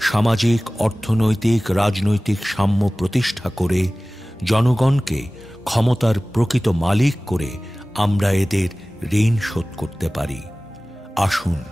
সামাজিক, অর্থনৈতিক, রাজনৈতিক সাম্য প্রতিষ্ঠা করে জনগণকে ক্ষমতার প্রকৃত মালিক করে আমরা এদের ঋণ শোধ করতে পারি। আসুন,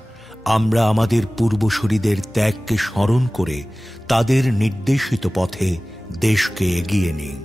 আমরা আমাদের পূর্বসূরীদের ত্যাগকে স্মরণ করে তাদের নির্দেশিত পথে দেশকে এগিয়ে নিই।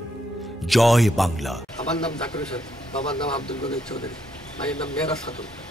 জয় বাংলা। আমার নাম জাকির হোসেন, বাবার নাম আব্দুল চৌধুরী, মায়ের নাম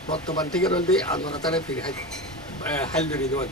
বর্তমান থেকে রয়েছে আন্দোলতারে ফিরে হাইলদরি দেওয়ান।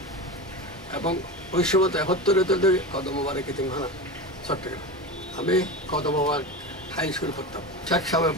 এবং ওই সময় তো একত্তরে তো কদমবারে কিতিমখানা চট্টগ্রাম। আমি কদম কদমবার হাই স্কুল পড়তাম শেখ সাহেব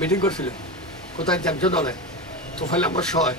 মিটিং করছিল কোথায় জ্যামচো দলে? তোফাইল আমার সয়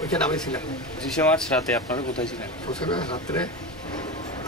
ওইখানে আমি ছিলাম। পঁচিশে মার্চ রাতে আপনারা কোথায় ছিলেন? প্রথমে রাত্রে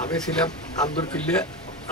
আমি ছিলাম আন্দর কিল্লে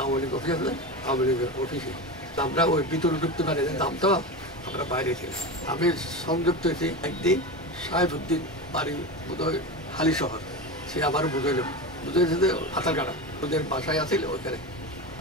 আওয়ামী লীগ অফিস আছে আওয়ামী লীগের অফিসে আমরা ওই ভিতরে ঢুকতে পারি দাম তো আমরা বাইরে ছিলাম। আমি সংযুক্ত হয়েছি একদিন সাহেবুদ্দিন বাড়ি বোধহয় হালি শহর। সে আবার বুঝাইল বুঝাইছে যে হাতার কাটা ওদের বাসায় আছিল ওইখানে।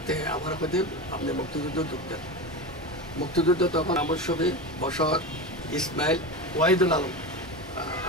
তে আমার হয়তো আপনি মুক্তিযুদ্ধ ঢুকতেন মুক্তিযুদ্ধ তখন আমার ছবি বসর, ইসমাইল, ওয়াহিদুল আলম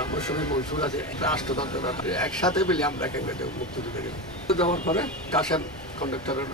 আমার সঙ্গে মনসুর আছে রাষ্ট্রতন্ত্র একসাথে মিলে আমরা কেন্দ্রে মুক্তিযুদ্ধে গেলাম। যাওয়ার পরে কাশেম কন্ডাক্টরের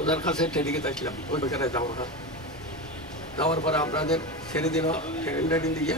ওদের কাছে ট্রেনিংয়ে যাচ্ছিলাম। ওইখানে যাওয়া যাওয়ার পরে। আপনাদের ছেড়ে দিন ট্রেনিং ট্রেনিং দিয়ে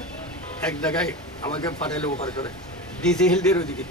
এক জায়গায় আমাকে পাঠাইলো ওপার করে। ডিসি হিলদের ওইদিকে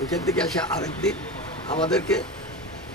ওইখান থেকে এসে আরেকদিন আমাদেরকে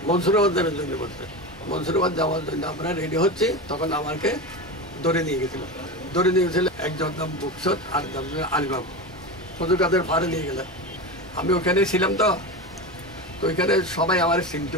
মনসুরাবাদ যাওয়ার জন্য বলছে। মনসুরাবাদ যাওয়ার জন্য আমরা রেডি হচ্ছি, তখন আমাকে ধরে নিয়ে গেছিল। ধরে নিয়ে গেছিল একজন নাম বুকসত আর নাম আলিবাব। ফজুর কাদের পাড়ে নিয়ে গেলে। আমি ওখানে ছিলাম তো তো ওইখানে সবাই আমার চিনত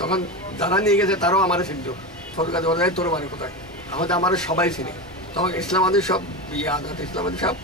তখন যারা নিয়ে গেছে তারাও আমার চিনত ফজুর কাদের বলে তোর বাড়ি কোথায়? আমাদের আমার সবাই চিনি। তখন ইসলামাদের সব বিয়ে আদাত ইসলাম আদি সব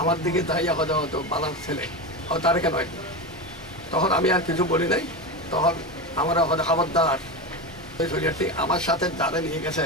আমার দিকে তাই হতো হতো, বালার ছেলে। ও তার কেন তখন আমি আর কিছু বলি নাই। তখন আমার খবরদার। চলে আসছি আমার সাথে যারা নিয়ে গেছে।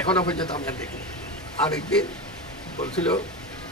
এখনও পর্যন্ত আমি আর দেখিনি। আরেকদিন বলছিল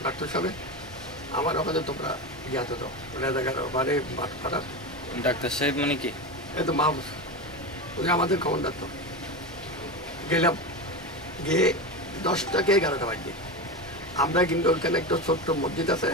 ডাক্তার সাহেব আমার ওখানে তোমরা ইয়াতে তো রেজাগার মানে মাঠ ফাটা ডাক্তার সাহেব মানে কি? এ তো মাহবুস উনি আমাদের কমান্ডার তো। গেলাম। গিয়ে দশটাকে এগারোটা বাজে। আমরা কিন্তু ওখানে একটা ছোট্ট মসজিদ আছে।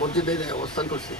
মসজিদে অবস্থান করছি।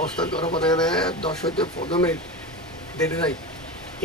অবস্থান করার পরে এখানে দশ হইতে পনেরো মিনিট দেরি নাই।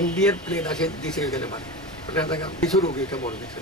ইন্ডিয়ার প্লেন আসে, দিছে এখানে মানে। দেখা কিছু রোগীকে মরে দিচ্ছে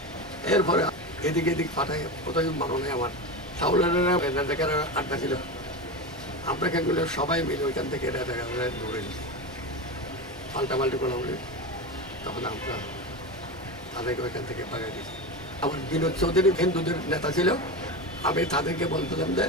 এরপরে এদিকে এদিক পাঠায় কোথায় মানো নেই আমার। তাহলে রাজাকার আড্ডা ছিল। আমরা কেগুলো সবাই মিলে ওইখান থেকে রাজাকার দৌড়ে দিচ্ছি পাল্টাপাল্টি করা বলে তখন আমরা তাদেরকে ওইখান থেকে পাঠিয়ে দিচ্ছি আমার বিনোদ চৌধুরী, হিন্দুদের নেতা ছিল। আমি তাদেরকে বলছিলাম যে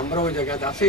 আমরা ওই জায়গাতে আছি।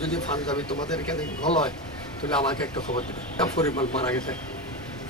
যদি পাঞ্জাবি তোমাদের এখানে ভালো হয় তাহলে আমাকে একটু খবর দেবে। পরিমাণ মারা গেছে।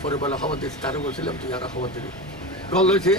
পরে খবর দিচ্ছি তারও বলছিলাম তুই আরও খবর দিবি। গল হয়েছে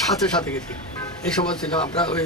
সাথে সাথে গেছি। এই সময় ছিলাম আমরা ওই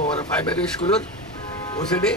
বাবার প্রাইমারি স্কুলের সাইডে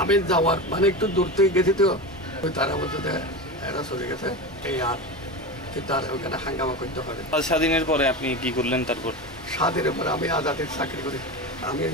আমি যাওয়ার মানে একটু দূর থেকে গেছি তো। ওই তারা বলতে যে এরা চলে গেছে এই আর। আর ওখানে হাঙ্গামা করতে হবে। স্বাধীনের পরে আপনি কি করলেন তারপর? স্বাধীনের পরে আমি আজাদের চাকরি করি। আমি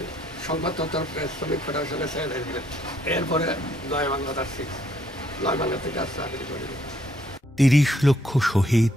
সংবাদতন্ত্র প্রেস এরপরে বাংলা থেকে চাকরি করি তিরিশ লক্ষ শহীদ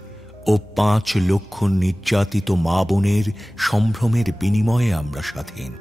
ও পাঁচ লক্ষ নির্যাতিত মা বোনের সম্ভ্রমের বিনিময়ে আমরা স্বাধীন।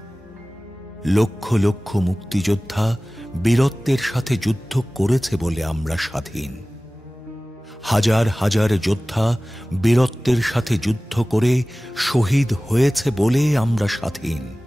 লক্ষ লক্ষ মুক্তিযোদ্ধা বীরত্বের সাথে যুদ্ধ করেছে বলে আমরা স্বাধীন। হাজার হাজার যোদ্ধা বীরত্বের সাথে যুদ্ধ করে শহীদ হয়েছে বলে আমরা স্বাধীন।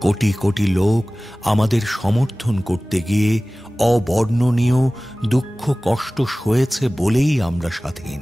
কোটি কোটি লোক আমাদের সমর্থন করতে গিয়ে অবর্ণনীয় দুঃখ কষ্ট সয়েছে বলেই আমরা স্বাধীন।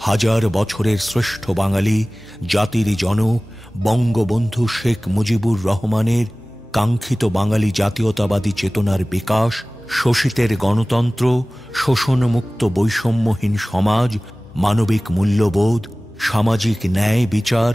হাজার বছরের শ্রেষ্ঠ বাঙালি, জাতির জনক, বঙ্গবন্ধু শেখ মুজিবুর রহমানের কাঙ্ক্ষিত বাঙালি জাতীয়তাবাদী চেতনার বিকাশ, শোষিতের গণতন্ত্র, শোষণমুক্ত বৈষম্যহীন সমাজ, মানবিক মূল্যবোধ, সামাজিক ন্যায় বিচার